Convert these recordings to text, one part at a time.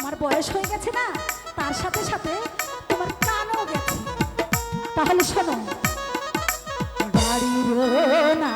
তোমার বয়স হয়ে গেছে না? তার সাথে সাথে তোমার কানও গেছে। তাহলে শোনো। বাড়ির না।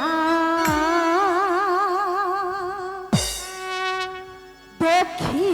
দেখি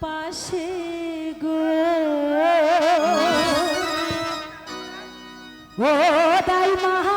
পাশে গো। ও দাই মা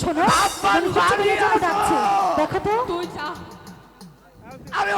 শোনো আব্বা, আমি বাড়ি চলে আমি